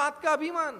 बात का अभिमान,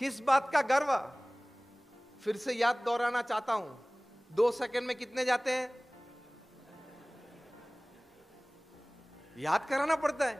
किस बात का गर्व। फिर से याद दोहराना चाहता हूँ। दो सेकंड में कितने जाते हैं? याद कराना पड़ता है।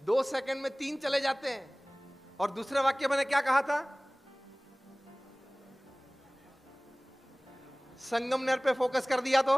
दो सेकंड में तीन चले जाते हैं। और दूसरे वाक्य मैंने क्या कहा था? संगमनेर पे फोकस कर दिया तो।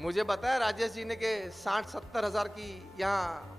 मुझे बताया राजेश जी ने कि साठ सत्तर हज़ार की यहाँ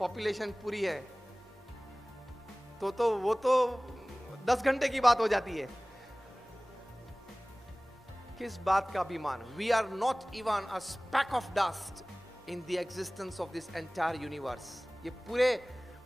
पॉपुलेशन पूरी है तो तो वो तो दस घंटे की बात हो जाती है। किस बात का अभिमान? We are not even a speck of dust in the existence of this entire universe ये पूरे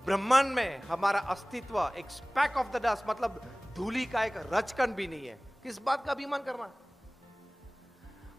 ब्रह्मांड में हमारा अस्तित्व एक स्पैक ऑफ़ द डस्ट मतलब धूली का एक रचकन भी नहीं है। किस बात का अभिमान करना?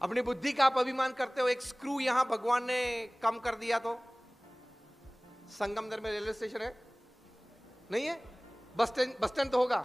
अपनी बुद्धि का आप अभिमान करते हो, एक स्क्रू यहाँ भगवान ने कम कर दिया तो? संगमदर में रेलवे स्टेशन है। नहीं है? बस स्टैंड बस स्टैंड तो होगा।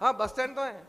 हाँ बस स्टैंड तो है।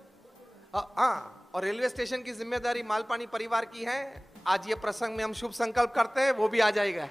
हाँ और रेलवे स्टेशन की ज़िम्मेदारी मालपानी परिवार की है। आज ये प्रसंग में हम शुभ संकल्प करते हैं, वो भी आ जाएगा।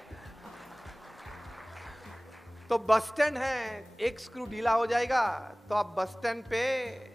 तो बस स्टैंड है, एक स्क्रू ढीला हो जाएगा तो आप बस स्टैंड पे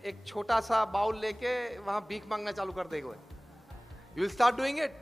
एक छोटा सा बाउल लेके वहाँ भीख मांगना चालू कर देगा। You will start doing it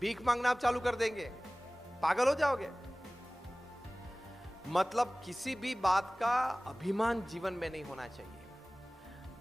भीख मांगना आप चालू कर देंगे। पागल हो जाओगे। मतलब किसी भी बात का अभिमान जीवन में नहीं होना चाहिए।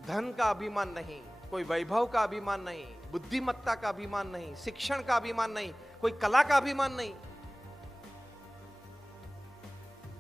धन का अभिमान नहीं, कोई वैभव का अभिमान नहीं, बुद्धिमत्ता का अभिमान नहीं, शिक्षण का अभिमान नहीं, कोई कला का अभिमान नहीं।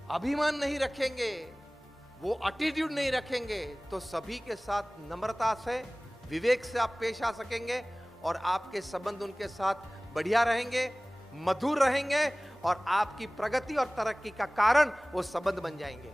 अभिमान नहीं रखेंगे, वो एटीट्यूड नहीं रखेंगे तो सभी के साथ नम्रता से, विवेक से आप पेश आ सकेंगे और आपके संबंध उनके साथ बढ़िया रहेंगे, मधुर रहेंगे और आपकी प्रगति और तरक्की का कारण वो संबंध बन जाएँगे।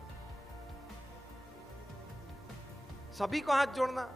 सभी को हाथ जोड़ना,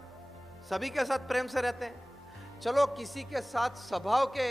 सभी के साथ प्रेम से रहते हैं। चलो किसी के साथ स्वभाव के,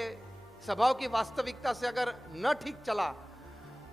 स्वभाव की वास्तविकता से अगर न ठीक चला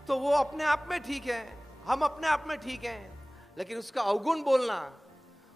तो वो अपने आप में ठीक है, हम अपने आप में ठीक हैं। लेकिन उसका अवगुण बोलना,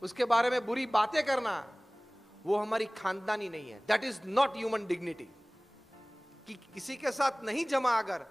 उसके बारे में बुरी बातें करना, वो हमारी खानदानी नहीं है। That is not human dignity कि किसी के साथ नहीं जमा अगर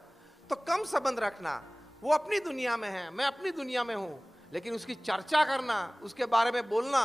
तो कम संबंध रखना। वो अपनी दुनिया में है, मैं अपनी दुनिया में हूँ। लेकिन उसकी चर्चा करना, उसके बारे में बोलना,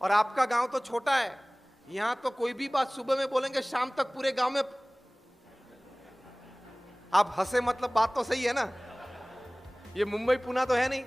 और आपका गाँव तो छोटा है, यहाँ तो कोई भी बात सुबह में बोलेंगे, शाम तक पूरे गाँव में आप हंसे मतलब बात तो सही है ना? ये मुंबई पुणे तो है नहीं,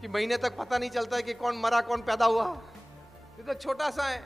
कि महीने तक पता नहीं चलता है कि कौन मरा, कौन पैदा हुआ। ये तो छोटा सा है।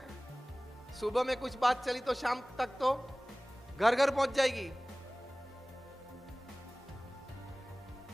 सुबह में कुछ बात चली तो शाम तक तो घर घर पहुँच जाएगी।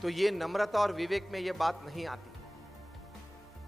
तो ये नम्रता और विवेक में ये बात नहीं आती।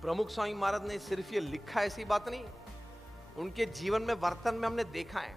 प्रमुख स्वामी महाराज ने सिर्फ़ ये लिखा ऐसी बात नहीं, उनके जीवन में, वर्तन में हमने देखा है।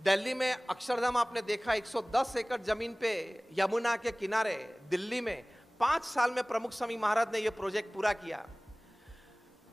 दिल्ली में अक्षरधाम आपने देखा 110 एकड़ ज़मीन पे यमुना के किनारे, दिल्ली में पाँच साल में प्रमुख स्वामी महाराज ने यह प्रोजेक्ट पूरा किया।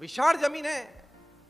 विशाल ज़मीन है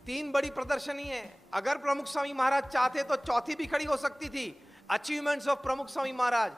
तीन बड़ी प्रदर्शनी है। अगर प्रमुख स्वामी महाराज चाहते तो चौथी भी खड़ी हो सकती थी। अचीवमेंट्स ऑफ़ प्रमुख स्वामी महाराज।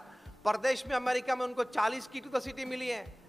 प्रदेश में, अमेरिका में उनको 40 की टू द सिटी मिली है।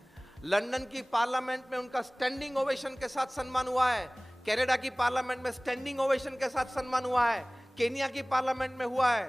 लंदन की पार्लियामेंट में उनका स्टैंडिंग ओवेशन के साथ सम्मान हुआ है। कनाडा की पार्लियामेंट में स्टैंडिंग ओवेशन के साथ सम्मान हुआ है। केनिया की पार्लियामेंट में हुआ है।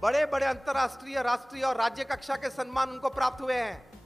बड़े बड़े अंतरराष्ट्रीय, राष्ट्रीय और राज्य कक्षा के सम्मान उनको प्राप्त हुए हैं।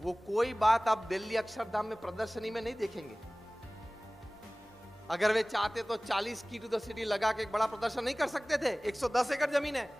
वो कोई बात आप दिल्ली अक्षरधाम में प्रदर्शनी में नहीं देखेंगे। अगर वे चाहते तो 40 की टू द सिटी लगा के एक बड़ा प्रदर्शन नहीं कर सकते थे। 110 एकड़ ज़मीन है।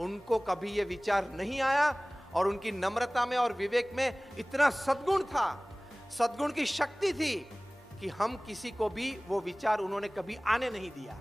उनको कभी यह विचार नहीं आया और उनकी नम्रता में और विवेक में इतना सदगुण था, सदगुण की शक्ति थी कि हम किसी को भी वो विचार उन्होंने कभी आने नहीं दिया।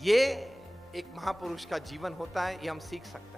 ये एक महापुरुष का जीवन होता है, ये हम सीख सकते हैं।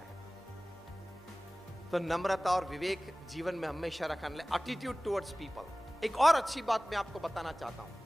तो नम्रता और विवेक जीवन में हमेशा रखना एटीट्यूड टुवर्ड्स पीपल एक और अच्छी बात मैं आपको बताना चाहता हूँ।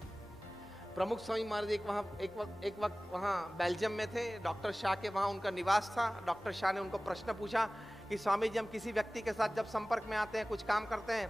प्रमुख स्वामी महाराज एक वहाँ, एक वक्त एक वक्त वहाँ बेल्जियम में थे, डॉक्टर शाह के वहाँ उनका निवास था। डॉक्टर शाह ने उनको प्रश्न पूछा कि, स्वामी जी, हम किसी व्यक्ति के साथ जब संपर्क में आते हैं, कुछ काम करते हैं,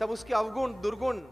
तब उसके अवगुण, दुर्गुण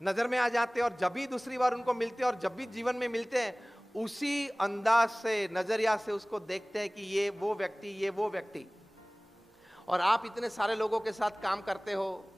नज़र में आ जाते हैं और जब भी दूसरी बार उनको मिलते हैं और जब भी जीवन में मिलते हैं, उसी अंदाज से, नज़रिया से उसको देखते हैं कि ये वो व्यक्ति, ये वो व्यक्ति और आप इतने सारे लोगों के साथ काम करते हो।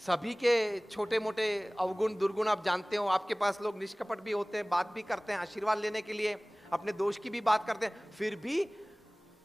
सभी के छोटे मोटे अवगुण, दुर्गुण आप जानते हो। आपके पास लोग निष्कपट भी होते हैं, बात भी करते हैं, आशीर्वाद लेने के लिए अपने दोष की भी बात करते हैं। फिर भी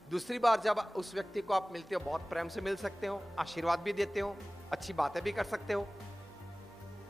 दूसरी बार जब उस व्यक्ति को आप मिलते हो, बहुत प्रेम से मिल सकते हो, आशीर्वाद भी देते हो, अच्छी बातें भी कर सकते हो।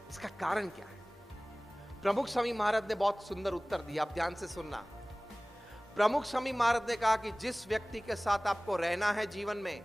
इसका कारण क्या है? प्रमुख स्वामी महाराज ने बहुत सुंदर उत्तर दिया, आप ध्यान से सुनना। प्रमुख स्वामी महाराज ने कहा कि जिस व्यक्ति के साथ आपको रहना है जीवन में,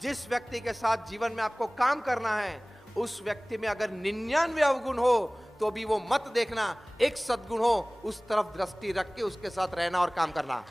जिस व्यक्ति के साथ जीवन में आपको काम करना है, उस व्यक्ति में अगर निन्यानवे अवगुण हो तो भी वो मत देखना, एक सदगुण हो, उस तरफ़ दृष्टि रख के उसके साथ रहना और काम करना।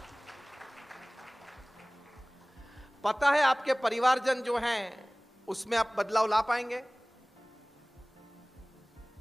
पता है आपके परिवारजन जो हैं, उसमें आप बदलाव ला पाएँगे?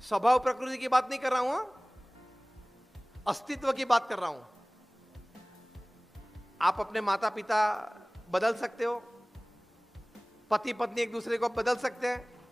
स्वभाव प्रकृति की बात नहीं कर रहा हूँ हाँ? अस्तित्व की बात कर रहा हूँ। आप अपने माता पिता बदल सकते हो। पति पत्नी एक दूसरे को बदल सकते हैं।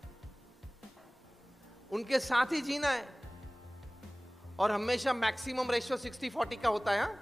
उनके साथ ही जीना है। और हमेशा मैक्सिमम रेशियो 60 40 का होता है, हा?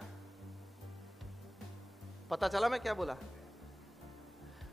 पता चला मैं क्या बोला?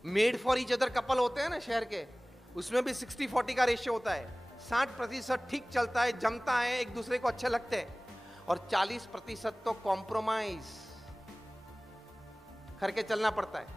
Made for each other couple होते हैं ना शहर के, उसमें भी 60 40 का रेशियो होता है। 60 प्रतिशत ठीक चलता है, जमता है, एक दूसरे को अच्छे लगते हैं। और 40 प्रतिशत तो कॉम्प्रोमाइज करके चलना पड़ता है।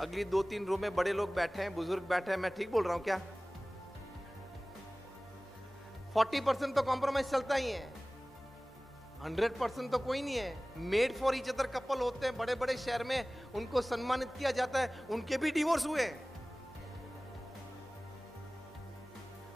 अगली दो तीन रूम में बड़े लोग बैठे हैं, बुज़ुर्ग बैठे हैं, मैं ठीक बोल रहा हूँ क्या? 40 परसेंट तो कॉम्प्रोमाइज चलता ही है। 100 परसेंट तो कोई नहीं है। Made for each other couple होते हैं बड़े बड़े शहर में उनको सम्मानित किया जाता है, उनके भी डिवोर्स हुए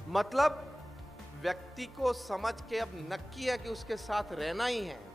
मतलब व्यक्ति को समझ के अब नक्की है कि उसके साथ रहना ही है।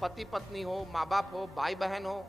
पति पत्नी हो माँ बाप हो भाई बहन हो,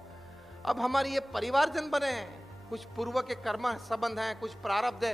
अब हमारी ये परिवारजन बने हैं। कुछ पूर्व के कर्म संबंध हैं, कुछ प्रारब्ध है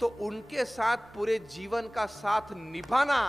तो उनके साथ पूरे जीवन का साथ निभाना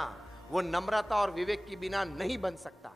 वो नम्रता और विवेक के बिना नहीं बन सकता।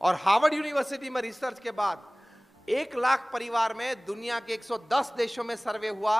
और हार्वर्ड यूनिवर्सिटी में रिसर्च के बाद एक लाख परिवार में दुनिया के 110 देशों में सर्वे हुआ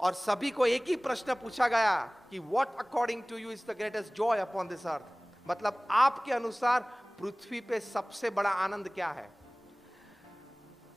और सभी को एक ही प्रश्न पूछा गया कि what according to you is the greatest joy upon this earth मतलब आपके अनुसार पृथ्वी पे सबसे बड़ा आनंद क्या है?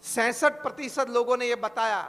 सैसठ प्रतिशत लोगों ने यह बताया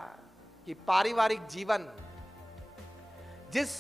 कि पारिवारिक जीवन, जिस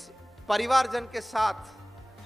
परिवारजन के साथ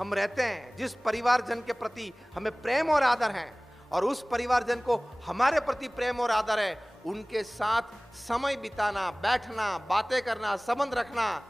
हम रहते हैं, जिस परिवारजन के प्रति हमें प्रेम और आदर है, और उस परिवारजन को हमारे प्रति प्रेम और आदर है, उनके साथ समय बिताना, बैठना, बातें करना, संबंध रखना,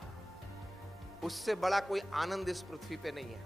उससे बड़ा कोई आनंद इस पृथ्वी पे नहीं है।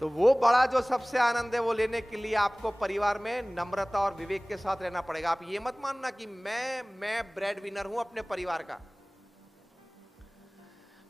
तो वो बड़ा जो सबसे आनंद है वो लेने के लिए आपको परिवार में नम्रता और विवेक के साथ रहना पड़ेगा। आप ये मत मानना कि मैं मैं ब्रेड विनर हूँ अपने परिवार का।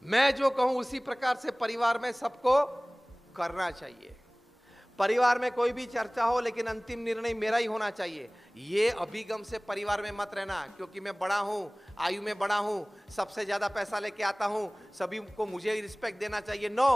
मैं जो कहूँ उसी प्रकार से परिवार में सबको करना चाहिए। परिवार में कोई भी चर्चा हो, लेकिन अंतिम निर्णय मेरा ही होना चाहिए। ये अभिगम से परिवार में मत रहना, क्योंकि मैं बड़ा हूँ, आयु में बड़ा हूँ, सबसे ज़्यादा पैसा लेके आता हूँ, सभी को मुझे रिस्पेक्ट देना चाहिए। नो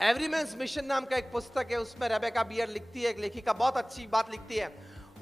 एवरीमैन्स मिशन नाम का एक पुस्तक है, उसमें रेबेका बियर लिखती है, एक लेखिका, बहुत अच्छी बात लिखती है।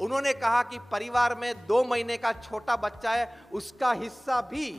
उन्होंने कहा कि परिवार में दो महीने का छोटा बच्चा है, उसका हिस्सा भी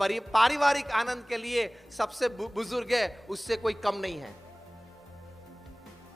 पारिवारिक आनंद के लिए सबसे बुज़ुर्ग है, उससे कोई कम नहीं है।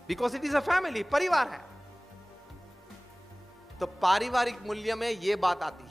Because it is a family परिवार है। तो पारिवारिक मूल्य में यह बात आती है।